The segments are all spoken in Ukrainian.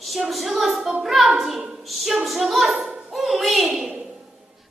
щоб жилось по правді, щоб жилось у мирі.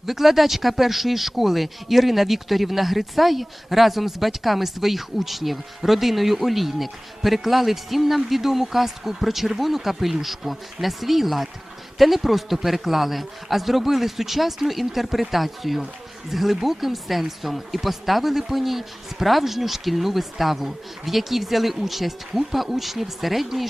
Викладачка першої школи Ірина Вікторівна Грицай разом з батьками своїх учнів, родиною Олійник, переклали всім нам відому казку про червону капелюшку на свій лад. Та не просто переклали, а зробили сучасну інтерпретацію з глибоким сенсом і поставили по ній справжню шкільну виставу, в якій взяли участь купа учнів середньої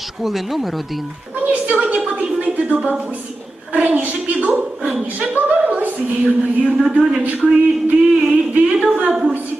школи номер 1 Мені ж сьогодні потрібно йти до бабусі. Раніше піду, раніше повернусь. Вірно, вірно, донечко, іди, іди до бабусі.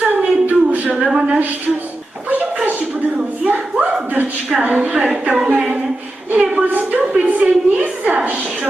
Занедужала вона щось. Поїм краще по дорозі, а? От дочка уперта в мене. Не поступиться ні за що.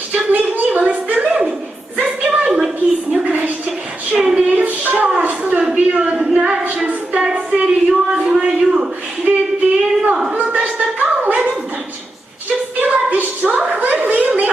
Щоб не гнівались тилини, заспіваймо пісню краще. Ще не час тобі, одначе, стать серйозною, дитино. Ну та ж така у мене вдача. Щоб співати щохвилини.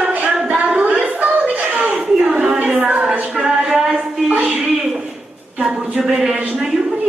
Дарую сонечко. Ну, дарую гаразд, сонечко. гаразд, іди. Та будь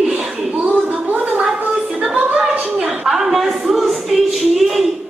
лісі. Буду, буду, матусю, до побачення. А назустріч їй.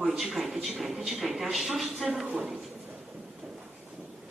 Ой, чекайте, чекайте, чекайте, а що ж це виходить?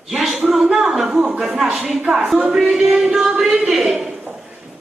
Я ж прогнала вовка з нашої каси. Добрий день, добрий день.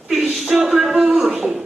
Ти що, клеповухий?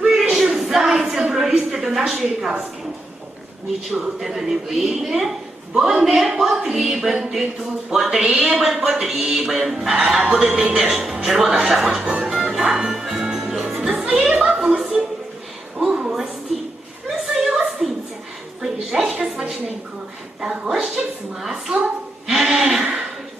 Вирішив зайцем пролізти до нашої казки. Нічого в тебе не вийде, бо не потрібен ти тут. Потрібен, потрібен. А куди ти йдеш, червона шапочко? Я? Це до своєї бабусі. У гості. Несу їй гостинця. Пиріжечка смачненького та горщик з маслом.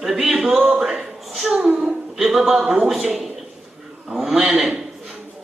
Тобі добре. Чому? У тебе бабуся є. А у мене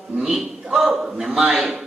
нікого немає.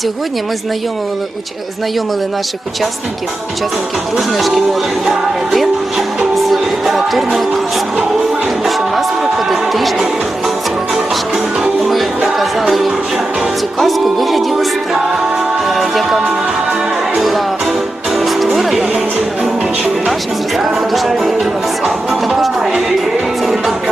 Сьогодні ми знайомили, знайомили наших учасників, учасників дружної шкільної номер 1 з літературною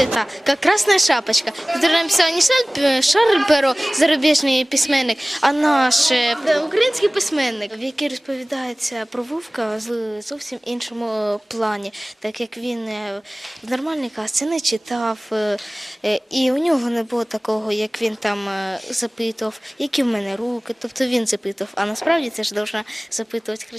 это как красная шапочка, которую написал не Шарль, Перо, зарубіжний письменник, а наш е, український письменник, в який розповідається про Вовка з зовсім іншому плані, так як він е, в нормальній казці не читав, е, е, і у нього не було такого, як він там запитував, які в мене руки. Тобто він запитував, а насправді це ж должна запитувати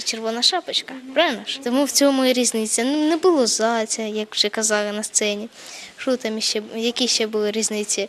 червона шапочка. Правильно ж? Тому в цьому і різниця. Не було зайця, як вже казали на сцені. Що там ще, які ще були різниці?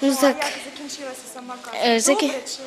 Ну так. закінчилася сама казка? Е, Добре чи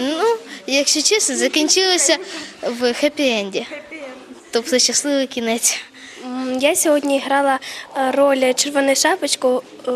Ну, якщо чесно, закінчилося в хеппі-енді. Тобто щасливий кінець. Я сьогодні грала е, роль червоної шапочку. е,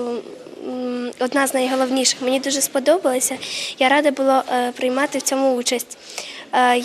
Одна з найголовніших. Мені дуже сподобалося. Я рада була приймати в цьому участь.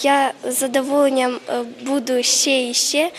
Я з задоволенням буду ще і ще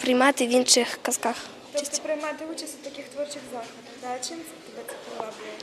приймати в інших казках. Тобто приймати участь у таких творчих заходах. Да? Чим це тебе це приваблює?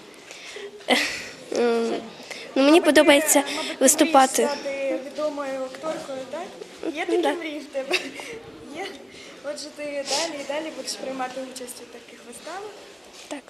Ну, мені подобається Мабуть, виступати. мрієш стати відомою акторкою, так? Є такі Да. мрії в тебе? Є? Отже, ти далі і далі будеш приймати участь у таких виставах. Так.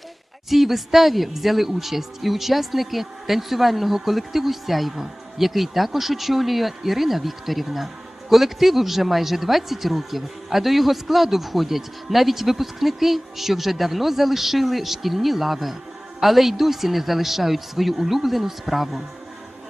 В цій виставі взяли участь і учасники танцювального колективу Сяйво, який також очолює Ірина Вікторівна. Колективу вже майже 20 років, а до його складу входять навіть випускники, що вже давно залишили шкільні лави, але й досі не залишають свою улюблену справу.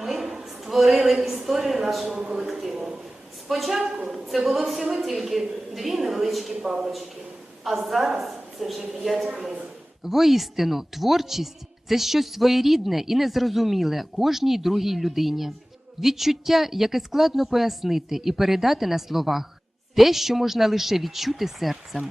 Ми створили історію нашого колективу. Спочатку це було всього тільки дві невеличкі папочки, а зараз це вже п'ять книг. Воістину, творчість це щось своєрідне і незрозуміле кожній другій людині. Відчуття, яке складно пояснити і передати на словах, те, що можна лише відчути серцем.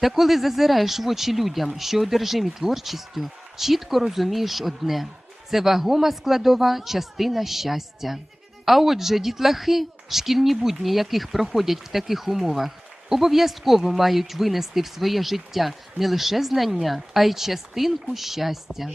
Та коли зазираєш в очі людям, що одержимі творчістю, чітко розумієш одне це вагома складова частина щастя. А отже, дітлахи, шкільні будні яких проходять в таких умовах, обов'язково мають винести в своє життя не лише знання, а й частинку щастя.